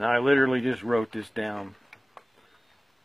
And I literally just wrote this down.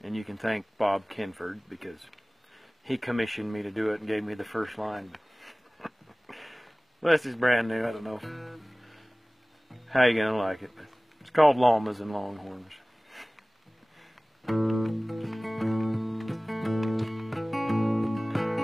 And you can thank Bob Kinford because he commissioned me to do it and gave me the first line. well, this is brand new. I don't know how you're gonna like it. It's called Llamas and Longhorns.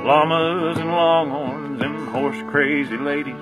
Llamas and longhorns and horse crazy ladies,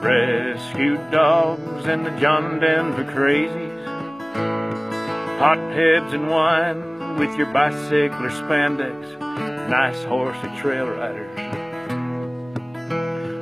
rescued dogs and the John Denver crazies, hotheads and wine with your bicycler spandex, nice horsey trail riders,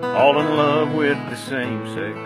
all in love with the same sex.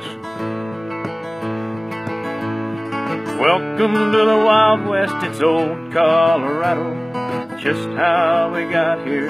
Welcome to the Wild West, it's old Colorado, just how we got here.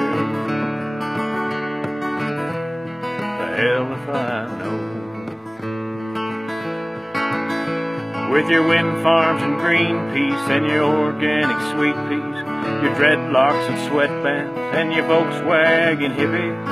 Hell if I know. With your wind farms and green peas and your organic sweet peas, your dreadlocks and sweatbands and your Volkswagen hippies,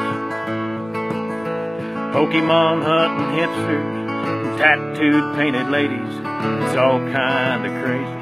Pokemon hunting hipsters and tattooed painted ladies, it's all kind of crazy.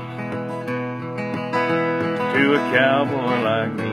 To a cowboy like me.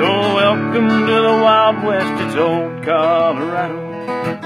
So welcome to the Wild West, it's old Colorado,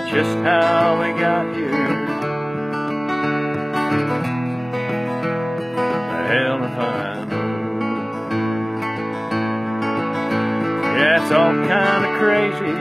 just how we got here. Hell if I know. Yeah, it's all kind of crazy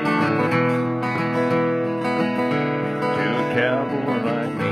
to a cowboy like me.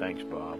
Thanks, Bob.